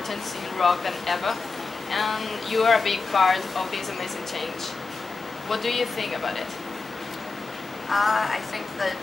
importance in rock than ever, and you are a big part of this amazing change. What do you think about it? Uh, I think that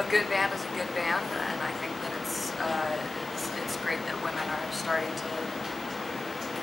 a good band is a good band, and I think that it's, uh, it's, it's great that women are starting to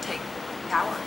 take power.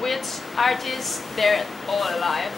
Which artists, they're all alive,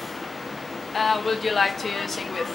uh, would you like to sing with?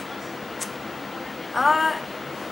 Uh,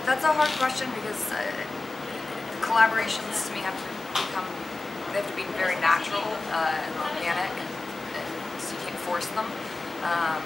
that's a hard question because uh, collaborations to me have to become, they have to be very natural uh, and organic, and, and so you can't force them. Um,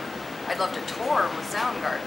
I'd love to tour with Soundgarden.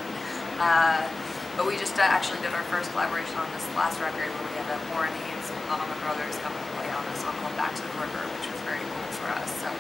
Uh, but we just uh, actually did our first collaboration on this last record where we had uh, Warren Haynes and the Allman Brothers come and play on a song called Back to the River, which was very cool for us. So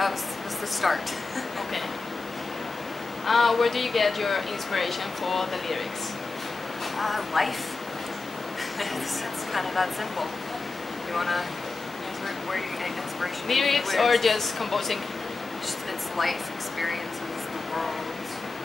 that was, was the start. okay. Uh, where do you get your inspiration for the lyrics? Uh, life. it's, it's kind of that simple. You wanna, where, where are you getting inspiration? Lyrics Where- or just composing? just it's life experiences, the world,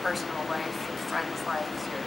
personal life, your friends' lives, your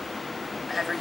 every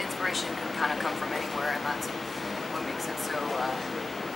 inspiration can kind of come from anywhere, and that's what makes it so uh,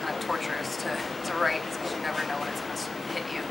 kind of torturous to, to write, because you never know when it's going to hit you.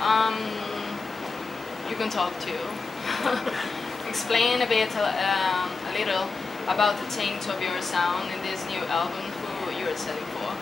Um, you can talk too. Explain a bit, um, a little about the change of your sound in this new album, who you're selling for.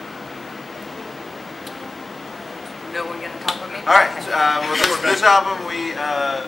No one going to talk with me. All right. Uh, well, this, this album we, uh,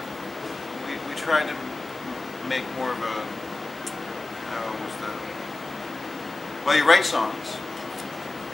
we we tried to make more of a how was the well you write songs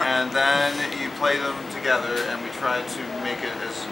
and then you play them together and we tried to make it as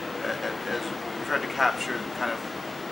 as we tried to capture kind of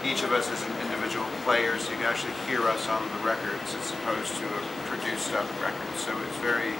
each of us as an individual player so you can actually hear us on the records as opposed to a produced up record. So it's very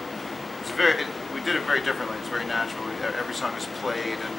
it's very. It, we did it very differently. It's very natural. We- Every song is played, and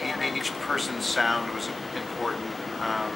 and each person's sound was important. Um,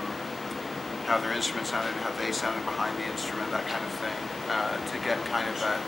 how their instrument sounded, how they sounded behind the instrument, that kind of thing, uh, to get kind of that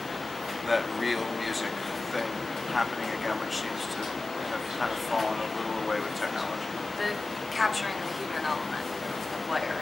that real music thing happening again, which seems to have kind of fallen a little away with technology. the capturing the human element of the player.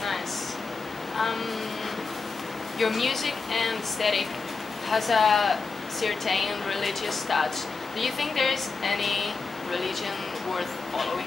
Nice. Um, your music and aesthetic has a certain religious touch. Do you think there is any religion worth following?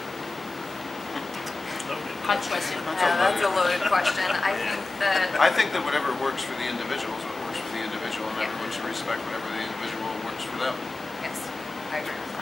Hard question. That's Yeah, a that's a loaded- loaded question. I think that I think that whatever works for the individual is what works for the individual, and Yeah. everyone should respect whatever the individual works for them. yes, I agree with that.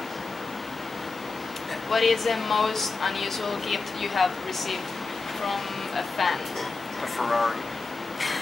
What is the most unusual gift you have received from a fan? A Ferrari.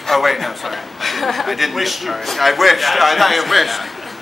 Oh wait, no, sorry. I didn't. Wished. Sorry. I wished. I, I wished.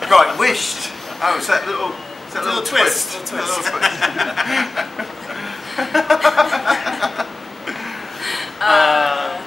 No, I wished. Oh, it's that little. It's that Little little, twist, twist. little twist. Uh,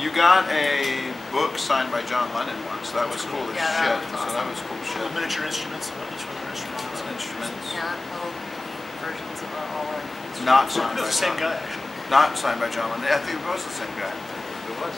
You got a book signed by John Lennon once. That was cool as Yeah, that shit. was So that was cool Little shit. miniature instruments, what each one instruments. Instruments. yeah, little mini versions of all our Not signed No, by the same John. guy, actually. Not signed by John Lennon. I think it was the same guy. It was.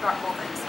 Not cool things.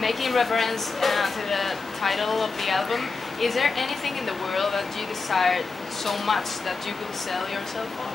Making reference uh, to the title of the album, is there anything in the world that you desire so much that you could sell yourself for?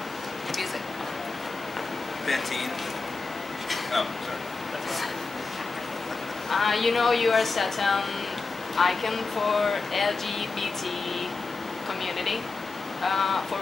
Music. Pantene. Oh, sorry. Uh, you know you are such an icon for LGBT community. Uh, for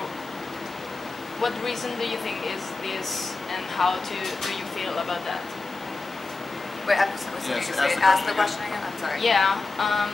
what reason do you think is this, and how to do you feel about that? Wait, I'm just listening. Yes, you ask say, the ask the question question again. I'm sorry. Yeah, um,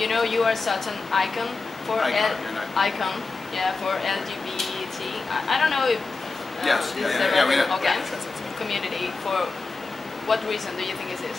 you know you are such an icon for Icon, L- you're icon, yeah, for LGBT. I, I don't know if uh, Yes, this yeah, is yeah, the yeah, right we know. okay Yeah. community. For what reason do you think is this?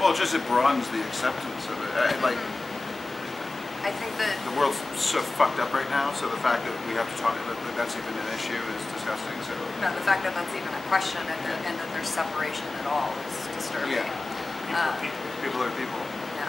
Well, just it broadens the acceptance of it. I, like I think that the world's so fucked up right now, so the fact that we have to talk that, that that's even an issue is disgusting. So no, the fact that that's even a question and, that and that there's separation at all is disturbing. Yeah. People Uh, are people. people are people. yeah.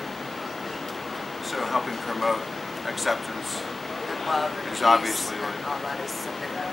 So helping promote acceptance. And love and It's peace obviously and like- all that is something that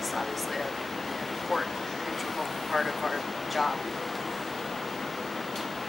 is obviously an important, integral part of our job.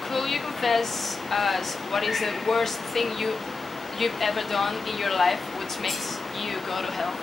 Could you confess us what is the worst thing you you've ever done in your life which makes you go to hell?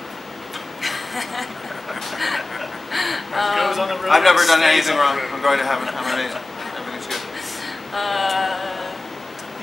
Goes on the road. I've never done anything wrong. I'm going to heaven. I'm amazing. Everything's good. Uh,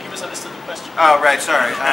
You misunderstood the question. Oh, right. Sorry.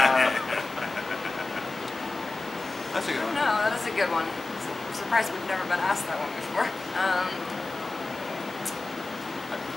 Uh, that's a good one. No, that is a good one. I'm surprised we've never been asked that one before. um,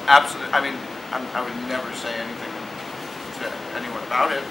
Absolutely. I mean, I'm, I would never say anything to anyone about it.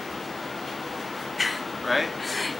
Right?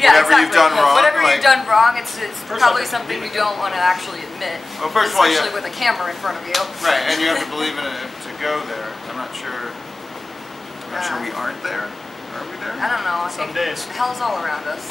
Yeah, Whatever you've done wrong. Whatever like- you've done wrong, it's, it's probably off, something you don't want to actually admit. Well, first of all, especially with a camera in front of you. Right, and you have to believe in it to go there. I'm not sure. I'm not sure we aren't there. Are we there? I don't know. I Some think days. Hell's all around us.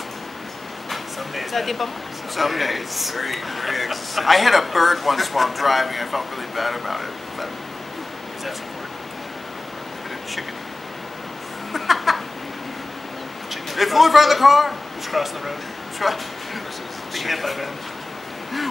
Some days. sa man. tipo, Some days. Very, very existential. I hit a bird once while driving. I felt really bad about it. That Is that some word? hit a chicken. Chicken It across flew in front of the car. Just crossing the road. Try. Being hit by a van.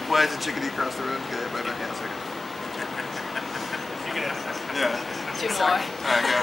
Why is a chickadee cross the road? Get hit by a van. Yeah, second. You can have. Yeah. two more. Alright, go.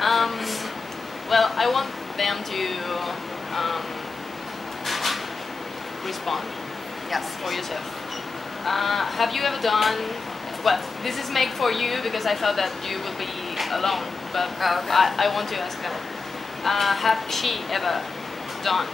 Um, well, I want them to um, respond Yes. for yourself. Uh, have you ever done? Well, this is made for you because I thought that you would be alone, but Oh, okay. I, I want to ask them. Uh, have she ever done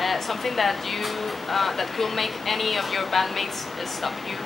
uh, something that you uh, that could make any of your bandmates uh, stop you,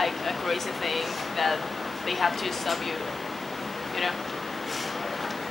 like a crazy thing that they have to stop you? You know?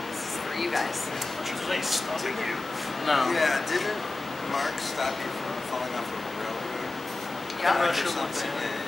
This is for you guys. She's really stopping you. No. Yeah, didn't Mark stop you from falling off a railroad? Yeah. Or sure what something? to say.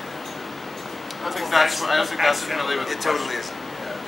Yeah, I don't think that's. I don't think that's really what. yeah. the It totally isn't. Yeah.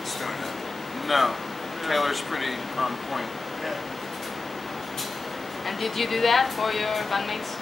Just throwing it. No. Taylor's pretty on point. Yeah. And did you do that for your bandmates?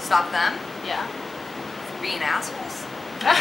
Stop them Yeah. from being assholes. Yeah.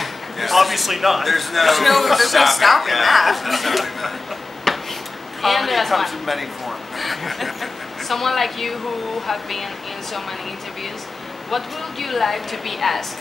Obviously not. There's no, There's no- there's no stopping yeah, that. There's no stopping that. Comedy there's comes one. in many forms. Someone like you who have been in so many interviews, what would you like to be asked?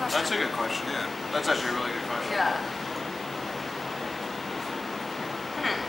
That's a good question. That's a good question. Yeah. That's actually a really good question. Yeah. Hmm.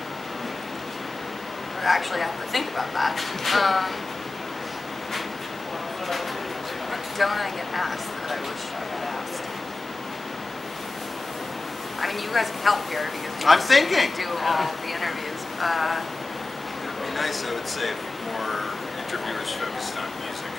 I would actually have to think about that. Um, what don't I get asked that I wish I got asked? I mean, you guys can help here because you I'm thinking. do all the interviews. Uh, It'd be nice, I would say, if more interviewers focused on music.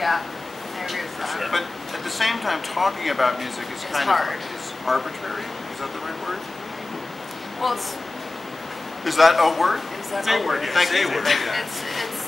yeah, I agree with that. But at the same time, talking about music is It's kind hard. of is arbitrary. Is that the right word? Well, it's Is that a word? is that It's a a word, yeah. Thank Say you. word, yeah. It's it's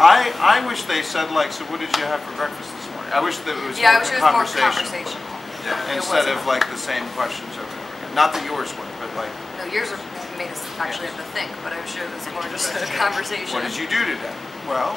I I wish they said like, so what did you have for breakfast this morning? I wish that it was yeah. I more wish it was more conversational, conversational. Yeah. Instead of like the same questions over and over again. Not that yours were, but like, No, yours are, made us actually have to think, but I'm sure it was more just a conversation. what did you do today? Well,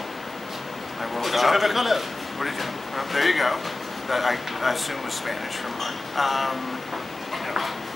I woke What did you up. have a color? What did you? Well, there you go. That I, I assume was Spanish from Mark. Um,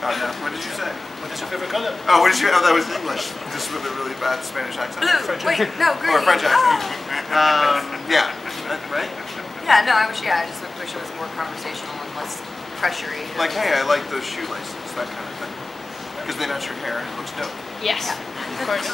oh, no. What did you say? What is your favorite color? Oh, what did you? Oh, that was English. Just with a really bad Spanish accent. Blue. French Wait, no, green. Or French accent. Ah. Um, yeah. That- Right? Yeah, no, I wish. Yeah, I just wish it was more conversational and less pressury. Like, hey, I like those shoelaces, that kind of thing. Because they match your hair and it looks dope. Yes, of course.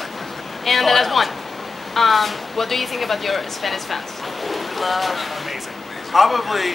And the last one. Um, what do you think about your Spanish fans? love Amazing. Probably,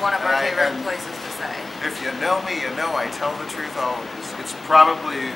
one of our I- favorite and- places to say. if you know me, you know I tell the truth always. It's probably,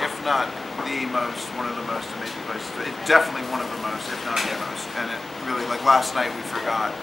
if not the most, one of the most amazing places. It's definitely one of the most, if not the most. And it really, like last night, we forgot.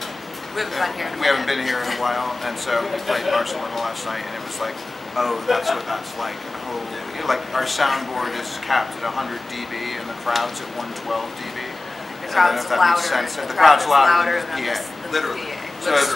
We haven't been here in a We haven't been here in a while, and so we played Barcelona last night, and it was like, oh, that's what that's like. And oh, you know, like our soundboard is capped at 100 dB, and the crowd's at 112 dB. The I don't know crowd's if that louder. makes sense. The, The crowd crowd's is louder louder than than the the, PA. the Literally. PA. So it's,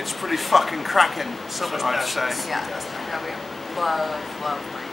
it's pretty fucking cracking, So much I'd say. Yeah, no, we love, love playing